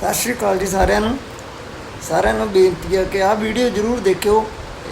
ਸਤਿ ਸ਼੍ਰੀ ਅਕਾਲ ਜੀ ਸਾਰਿਆਂ ਨੂੰ। ਸਾਰਿਆਂ ਨੂੰ ਬੇਨਤੀ ਹੈ ਕਿ ਆਹ ਵੀਡੀਓ ਜਰੂਰ ਦੇਖਿਓ।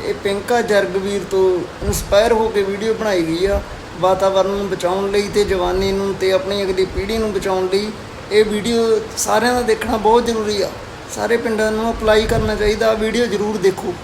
ਇਹ ਪਿੰਕਾ ਜਰਗਵੀਰ ਤੋਂ ਇਨਸਪਾਇਰ ਹੋ ਕੇ ਵੀਡੀਓ ਬਣਾਈ ਗਈ ਆ। ਵਾਤਾਵਰਣ ਨੂੰ ਬਚਾਉਣ ਲਈ ਤੇ ਜਵਾਨੀ ਨੂੰ ਤੇ ਆਪਣੀ ਅਗਲੀ ਪੀੜ੍ਹੀ ਨੂੰ ਬਚਾਉਣ ਲਈ ਇਹ ਵੀਡੀਓ ਸਾਰਿਆਂ ਦਾ ਦੇਖਣਾ ਬਹੁਤ ਜ਼ਰੂਰੀ ਆ। ਸਾਰੇ ਪਿੰਡਾਂ ਨੂੰ ਅਪਲਾਈ ਕਰਨਾ ਚਾਹੀਦਾ। ਵੀਡੀਓ ਜਰੂਰ ਦੇਖੋ।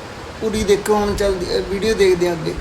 ਪੂਰੀ ਦੇਖੋ ਹੁਣ ਚੱਲਦੀ ਵੀਡੀਓ ਦੇਖਦੇ ਹਾਂ ਅੱਗੇ।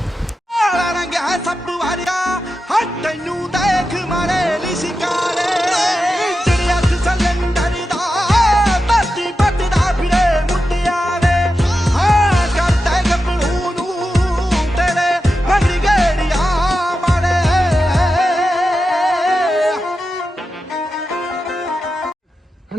ਰੰਗ ਹੈ ਸੱਪ ਵਾਰਿਆ। ਹੱਟ ਤੈਨੂੰ ਦੇਖ ਮਾਰੇ।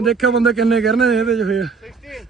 ਦੇਖਿਓ ਬੰਦੇ ਕਿੰਨੇ ਗਿਰਨੇ ਨੇ ਇਹਦੇ ਚ ਫੇਰ 16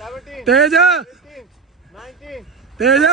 17 ਤੇਜ 19 ਤੇਜ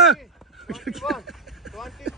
22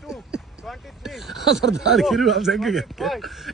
23 ਸਰਦਾਰ ਗਿਰੂ ਸਿੰਘ ਗਿਆ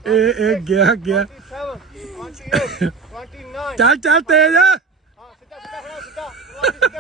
ਇਹ ਇਹ ਗਿਆ ਗਿਆ 27 29 ਚੱਲ ਚੱਲ ਤੇਜ ਹਾਂ ਸਿੱਧਾ ਸਿੱਧਾ ਖੜਾ ਸਿੱਧਾ ਸਿੱਧਾ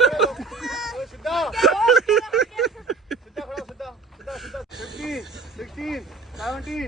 ਖੜਾ ਸਿੱਧਾ ਸਿੱਧਾ ਸਿੱਧਾ 15 16 17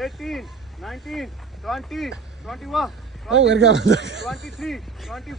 18 19 20 21 ਉਹ ਗਿਰ ਗਿਆ ਬੰਦਾ 23 24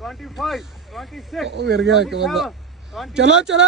25 26 ਉਹ ਗਿਰ ਗਿਆ ਇੱਕ ਬੰਦਾ ਚਲੋ ਚਲੋ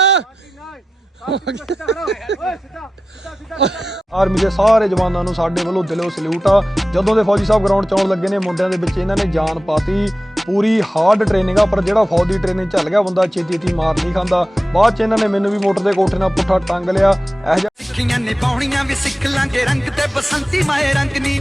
ਆਰਮੀ ਦੇ ਸਾਰੇ ਜਵਾਨਾਂ ਨੂੰ ਸਾਡੇ ਵੱਲੋਂ ਦਿਲੋਂ ਸਲੂਟ ਆ ਜਦੋਂ ਦੇ ਫੌਜੀ ਸਾਹਿਬ ਗਰਾਊਂਡ ਚ ਆਉਣ ਲੱਗੇ ਨੇ ਮੁੰਡਿਆਂ ਦੇ ਵਿੱਚ ਇਹਨਾਂ ਨੇ ਜਾਨ ਪਾਤੀ ਪੂਰੀ ਹਾਰਡ ਟ੍ਰੇਨਿੰਗ ਆ, ਪਰ ਜਿਹੜਾ ਫੌਜ ਦੀ ਟ੍ਰੇਨਿੰਗ ਚੱਲ ਗਿਆ, ਬੰਦਾ ਛੇਤੀ ਛੇਤੀ ਮਾਰ ਨਹੀਂ ਖਾਂਦਾ। ਬਾਅਦ ਚ ਇਹਨਾਂ ਨੇ ਮੈਨੂੰ ਵੀ ਮੋਟਰ ਦੇ ਕੋਠੇ ਨਾਲ ਪੁੱਠਾ ਟੰਗ ਲਿਆ। ਇਹ ਜਿਹਾ ਸਿੱਖੀਆਂ ਨਿਭਾਉਣੀਆਂ ਵੀ ਸਿੱਖ ਲਾਂਗੇ ਰੰਗ ਤੇ ਬਸੰਤੀ ਮਾਏ ਰੰਗ ਨੀ।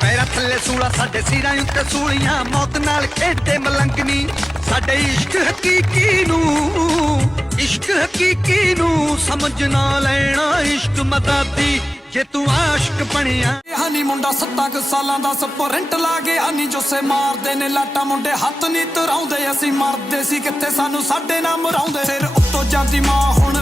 ਪੈਰਾਂ ਥੱਲੇ ਸੂਲਾ, ਸਾਡੇ ਸਿਰਾਂ ਉੱਤੇ ਸੂਲੀਆਂ, ਮੌਤ ਨਾਲ ਖੇਡਦੇ ਮਲੰਗਨੀ ਸਾਡੇ ਇਸ਼ਕ ਹਕੀਕੀ ਨੂੰ, ਇਸ਼ਕ ਹਕੀਕੀ ਨੂੰ ਸਮਝ ਨਾ ਲੈਣਾ ਇਸ਼ਕ ਮਦਾਦੀ। ਜੇ ਤੂੰ ਆਸ਼ਕ ਬਣਿਆ। ਹਾਨੀ ਮੁੰਡਾ ਸੱਤਾਂ ਕੁ ਸਾਲਾਂ ਦਾ ਸਪਰਿੰਟ ਲਾ ਕੇ ਹਾਨੀ ਜੋਸੇ ਮਾਰਦੇ ਨੇ ਲਾਟਾ ਮੁੰਡੇ ਹੱਥ ਨਹੀਂ ਤਰਾਉਂਦੇ ਅਸੀਂ ਮਰਦੇ ਸੀ ਕਿੱਥੇ ਸਾਨੂੰ ਸਾਡੇ ਨਾਲ ਮਰਾਉਂਦੇ ਸਿਰ ਉੱਤੋਂ ਜਾਂਦੀ ਮਾਂ ਹੁਣ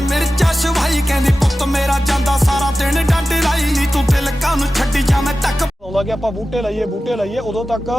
ਮਿਰਚਾ ਸ਼ਵਾਈ ਕਹਿੰਦੀ ਪੁੱਤ ਮੇਰਾ ਜਾਂਦਾ ਸਾਰਾ ਦਿਨ ਡੰਡ ਲਾਈ ਨੀ ਤੂੰ ਦਿਲ ਕਾਨੂੰ ਛੱਡੀ ਜਾਵੇਂ ਤੱਕ ਆਉਂਦਾ ਕਿ ਆਪਾਂ ਬੂਟੇ ਲਾਈਏ ਬੂਟੇ ਲਾਈਏ ਉਦੋਂ ਤੱਕ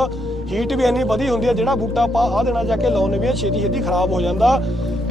ਹੀਟ ਵੀ ਇੰਨੀ ਵਧੀ ਹੁੰਦੀ ਹੈ ਜਿਹੜਾ ਬੂਟਾ ਆਪਾਂ ਆਹ ਦੇਣਾ ਜਾ ਕੇ ਲਾਉਣੇ ਵੀ ਛੇਤੀ ਛੇਤੀ ਖਰਾਬ ਹੋ ਜਾਂਦਾ।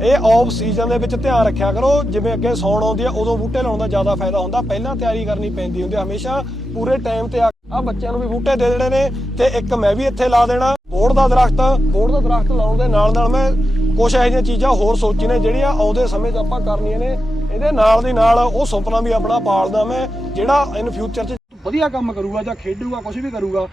ਇਹ ਆਫ ਸੀਜ਼ਨ ਦੇ ਵਿੱਚ ਧਿਆਨ ਰੱਖਿਆ ਕਰੋ, ਜਿਵੇਂ ਅੱਗੇ ਸੌਣ ਆਉਂਦੀ ਹੈ ਉਦੋਂ ਬੂਟੇ ਲਾਉਣ ਦਾ ਜ਼ਿਆਦਾ ਫਾਇਦਾ ਹੁੰਦਾ। ਪਹਿਲਾਂ ਤਿਆਰੀ ਕਰਨੀ ਪੈਂਦੀ ਹੁੰਦੀ ਹਮੇਸ਼ਾ ਪੂਰੇ ਟਾਈਮ ਤੇ ਆ ਬੱਚਿਆਂ ਨੂੰ ਵੀ ਬੂਟੇ ਦੇ ਦੇਣੇ ਨੇ, ਤੇ ਇੱਕ ਮੈਂ ਵੀ ਇੱਥੇ ਲਾ ਦੇਣਾ। ਬੋਰਡ ਦਾ ਦਰਖਤ ਬੋਰਡ ਦਾ ਦਰਖਤ ਲਾਉਣ ਦੇ ਨਾਲ ਨਾਲ ਮੈਂ ਕੁਝ ਇਹੋ ਜਿਹੀਆਂ ਚੀਜ਼ਾਂ ਹੋਰ ਸੋਚੀ ਨੇ, ਜਿਹੜੀਆਂ ਆਉਂਦੇ ਸਮੇਂ 'ਚ ਆਪਾਂ ਕਰਨੀਆਂ ਨੇ। ਇਹਦੇ ਨਾਲ ਦੀ ਨਾਲ ਉਹ ਸੁਪਨਾ ਵੀ ਆਪਣਾ ਪਾਲਦਾ ਮੈਂ, ਜਿਹੜਾ ਇਨ ਫਿਊਚਰ 'ਚ ਵਧੀਆ ਕੰਮ ਕਰੂਗਾ ਜਾਂ ਖੇਡੂਗਾ ਕੁਝ ਵੀ ਕਰੂਗਾ,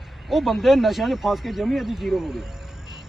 ਉਹ ਬੰਦੇ ਨਸ਼ਿਆਂ 'ਚ ਫਸ ਕੇ ਜਮੀ ਅੱਜ ਜ਼ੀਰੋ ਹੋ ਗਏ।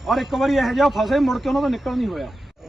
ਔਰ ਇੱਕ ਵਾਰੀ ਇਹੋ ਜਿਹਾ ਫਸੇ ਮੁੜ ਕੇ ਉਹਨਾਂ ਦਾ ਨਿਕਲ ਨਹੀਂ ਹੋਇਆ।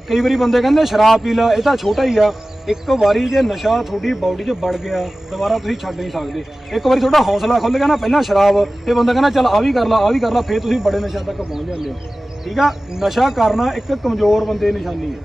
ਕਈ ਵਾਰੀ ਬੰਦੇ ਕਹਿੰਦੇ ਸ਼ਰਾਬ ਪੀ ਲਾ, ਇਹ ਤਾਂ ਛੋਟਾ ਹੀ ਆ। ਇੱਕ ਵਾਰੀ ਜੇ ਨਸ਼ਾ ਤੁਹਾਡੀ ਬਾਡੀ 'ਚ ਵੜ ਗਿਆ, ਦੁਬਾਰਾ ਤੁਸੀਂ ਛੱਡ ਨਹੀਂ ਸਕਦੇ। ਇੱਕ ਵਾਰੀ ਤੁਹਾਡਾ ਹੌਸਲਾ ਖੁੱਲ ਗਿਆ ਨਾ, ਪਹਿਲਾਂ ਸ਼ਰਾਬ ਤੇ ਬੰਦਾ ਕਹਿੰਦਾ, ਚੱਲ ਆ ਵੀ ਕਰ ਲਾ ਆ ਵੀ ਕਰ ਲਾ, ਫੇਰ ਤੁਸੀਂ ਬੜੇ ਨਸ਼ਾ ਤੱਕ ਪਹੁੰਚ ਜਾਂਦੇ ਹੋ। ਠੀਕ ਆ? ਨਸ਼ਾ ਕਰਨਾ ਇੱਕ ਕਮਜ਼ੋਰ ਬੰਦੇ ਦੀ ਨਿਸ਼ਾਨੀ ਹੈ।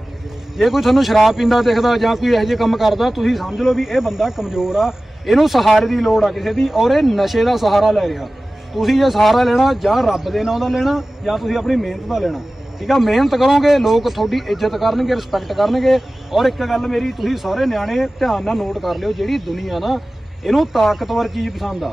ਜੇ ਕੋਈ ਤੁਹਾਨੂੰ ਸ਼ਰਾਬ ਪੀਂਦਾ ਦਿਖਦਾ ਜਾਂ ਕੋਈ ਇਹੋ ਜਿਹੇ ਕੰਮ ਕਰਦਾ, ਤੁਸੀਂ ਸਮਝ ਲਓ ਵੀ ਇਹ ਬੰਦਾ ਕਮਜ਼ੋਰ ਆ, ਇਹਨੂੰ ਸਹਾਰੇ ਦੀ ਲੋੜ ਆ ਕਿਸੇ ਦੀ, ਔਰ ਇਹ ਨਸ਼ੇ ਦਾ ਸਹਾਰਾ ਲੈ ਰਿਹਾ। ਤੁਸੀਂ ਜੇ ਸਹਾਰਾ ਲੈਣਾ ਜਾਂ ਰੱਬ ਦੇ ਨਾਂ ਦਾ ਲੈਣਾ ਜਾਂ ਤੁਸੀਂ ਆਪਣੀ ਮਿਹਨਤ ਦਾ ਲੈਣਾ ਠੀਕ ਆ, ਮਿਹਨਤ ਕਰੋਗੇ, ਲੋਕ ਤੁਹਾਡੀ ਇੱਜ਼ਤ ਕਰਨਗੇ ਰਿਸਪੈਕਟ ਕਰਨਗੇ। ਔਰ ਇੱਕ ਗੱਲ ਮੇਰੀ, ਤੁਸੀਂ ਸਾਰੇ ਨਿਆਣੇ ਧਿਆਨ ਨਾਲ ਨੋਟ ਕਰ ਲਿਓ, ਜਿਹੜੀ ਦੁਨੀਆ ਨਾ, ਇਹਨੂੰ ਤਾਕਤਵਰ ਚੀਜ਼ ਪਸੰਦ ਆ।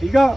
ਠੀਕ ਆ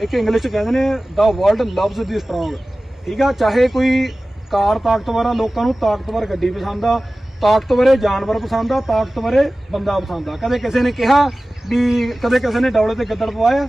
ਇੱਕ ਇੰਗਲਿਸ਼ ਚ ਕਹਿੰਦੇ ਨੇ the world loves the strong ਠੀਕ ਆ, ਚਾਹੇ ਕੋਈ ਕਾਰ ਤਾਕਤਵਰ ਆ, ਲੋਕਾਂ ਨੂੰ ਤਾਕਤਵਰ ਗੱਡੀ ਪਸੰਦ ਆ, ਤਾਕਤਵਰੇ ਜਾਨਵਰ ਪਸੰਦ ਆ, ਤਾਕਤਵਰੇ ਬੰਦਾ ਪਸੰਦ ਆ। ਕਦੇ ਕਿਸੇ ਨੇ ਕਿਹਾ ਵੀ, ਕਦੇ ਕਿਸੇ ਨੇ ਡੌਲੇ ਤੇ ਗੱਦੜ ਪਵਾਇਆ,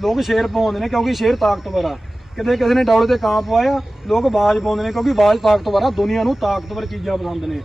ਲੋਕ ਸ਼ੇਰ ਪਵਾਉਂਦੇ ਨੇ ਕਿਉਂਕਿ ਸ਼ੇਰ ਤਾਕਤਵਰ ਆ। ਕਦੇ ਕਿਸੇ ਨੇ ਡੌਲੇ ਤੇ ਕਾਂ ਪਵਾਇਆ ਲੋਕ ਬਾਜ ਪਾਉਂਦੇ ਨੇ ਕਿਉਂਕਿ ਬਾਜ ਤਾਕਤਵਰ ਆ ਦੁਨੀਆ ਨੂੰ ਤਾਕਤਵਰ ਚੀਜ਼ਾਂ ਪਸੰਦ ਨੇ।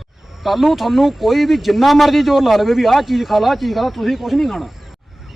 ਕੱਲ ਨੂੰ ਤੁਹਾਨੂੰ ਕੋਈ ਵੀ ਜਿੰਨਾ ਮਰਜ਼ੀ ਜ਼ੋਰ ਲਾ ਲਵੇ ਵੀ ਆਹ ਚੀਜ਼ ਖਾ ਲਾ ਆਹ ਚੀਜ਼ ਖਾ ਲਾ ਤੁਸੀਂ ਕੁਝ ਨਹੀਂ ਖਾਣਾ।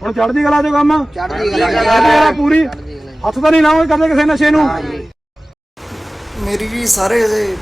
ਹੁਣ ਚੜ੍ਹਦੀ ਕਲਾ ਦੇ ਕੰਮ ਚੜ੍ਹਦੀ ਚੜ੍ਹਦੀ ਕਲਾ ਪੂਰੀ। ਹੱਥ ਤਾਂ ਨਹੀਂ ਲਾਉਂਗੇ ਕਰਦੇ ਕਿਸੇ ਨਸ਼ੇ ਨੂੰ। ਮੇਰੀ ਜੀ ਸਾਰੇ ਇਹਦੇ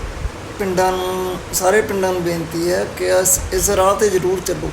ਪਿੰਡਾਂ ਨੂੰ ਸਾਰੇ ਪਿੰਡਾਂ ਨੂੰ ਬੇਨਤੀ ਹੈ ਕਿ ਇਸ ਇਸ ਰਾਹ ਤੇ ਜ਼ਰੂਰ ਚੱਲੋ।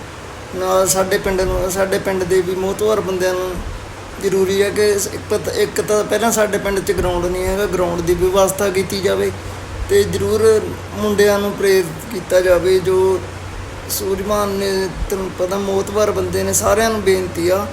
ਨਾਲ ਸਾਡੇ ਪਿੰਡ ਨੂੰ ਸਾਡੇ ਪਿੰਡ ਦੇ ਵੀ ਮੋਤਵਰ ਬੰਦਿਆਂ ਨੂੰ ਜ਼ਰੂਰੀ ਹੈ ਕਿ ਇੱਕ ਤਾਂ ਇੱਕ ਤਾਂ ਪਹਿਲਾਂ ਸਾਡੇ ਪਿੰਡ 'ਚ ਗਰਾਊਂਡ ਨਹੀਂ ਹੈਗਾ ਗਰਾਊਂਡ ਦੀ ਵਿਵਸਥਾ ਕੀਤੀ ਜਾਵੇ ਤੇ ਜ਼ਰੂਰ ਮੁੰਡਿਆਂ ਨੂੰ ਪ੍ਰੇਰਿਤ ਕੀਤਾ ਜਾਵੇ, ਜੋ ਸੂਰਜਮਾਨ ਨੇ ਤੁਹਾਨੂੰ ਪਤਾ ਮੋਤਵਰ ਬੰਦੇ ਨੇ, ਸਾਰਿਆਂ ਨੂੰ ਬੇਨਤੀ ਆ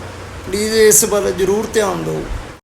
ਪਲੀਜ਼ ਇਸ ਵੱਲ ਜ਼ਰੂਰ ਧਿਆਨ ਦਿਓ।